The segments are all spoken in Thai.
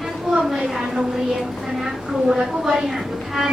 ท่านผู้อำนวยการโรงเรียน คณะครูและผู้บริหารทุกท่าน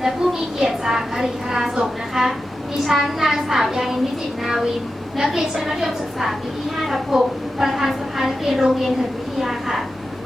และผู้มีเกียรติจากอริธาราสงนะคะ ดิฉันนางสาวยานินวิจิตนาวิน นักเรียนชั้นมัธยมศึกษาปีที่5ทับ6ประธานสภานักเรียนโรงเรียนเถิดวิทยาค่ะ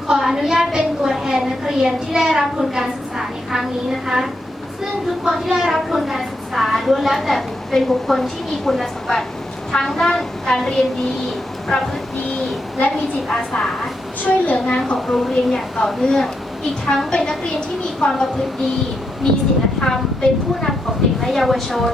ขออนุญาตเป็นตัวแทนนักเรียนที่ได้รับทุนการศึกษาในครั้งนี้นะคะ ซึ่งทุกคนที่ได้รับทุนการศึกษาล้วนแล้วแต่เป็นบุคคลที่มีคุณสมบัติทั้งด้านการเรียนดี ประพฤติดี และมีจิตอาสา ช่วยเหลืองานของ รงเรียนอย่างต่อเนื่อง อีกทั้งเป็นนักเรียนที่มีความประพฤติดี มีศีลธรรม เป็นผู้นำของเด็กและเยาวชน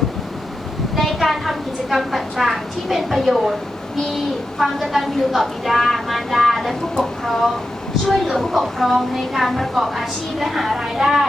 ในการทำกิจกรรมต่างๆที่เป็นประโยชน์ มีความกตัญญูต่อบิดา มารดา และผู้ปกครอง ช่วยเหลือผู้ปกครองในการประกอบอาชีพและหารายได้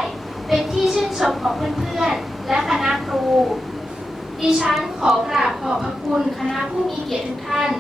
เป็นที่ชื่นชมของเพื่อนๆ และคณะครู ดิฉันขอกราบขอบพระคุณคณะผู้มีเกียรติทุกท่าน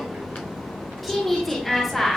ที่มีจิตอาสา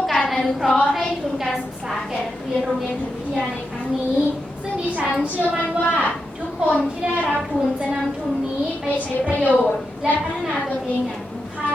มการอนุเคราะห์ให้ทุนการศึกษาแก่นักเรียนโรงเรียนถึงวิทยาในครั้งนี้ ซึ่งดิฉันเชื่อมั่นว่าทุกคนที่ได้รับทุนจะนำทุนนี้ไปใช้ประโยชน์ และพัฒนาตนเองอย่างคุ้มค่า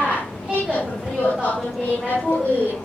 ให้เกิดผลประโยชน์ต่อตนเองและผู้อื่น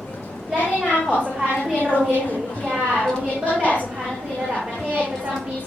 และในนามของสภานักเรียนโรงเรียนถึงวิทยา โรงเรียนต้นแบบสภานักเรียนระดับประเทศประจำปี 2558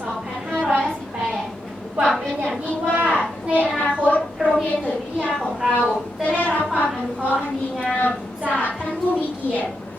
หวังเป็นอย่างยิ่งว่าในอนาคตโรงเรียนถิดวิทยาของเรา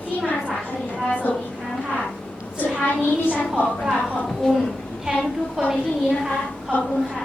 ที่มาจากคณิตาสมอีกครั้งค่ะ สุดท้ายนี้ดิฉันขอกราบขอบคุณ แทนทุกคนในที่นี้นะคะ ขอบคุณค่ะ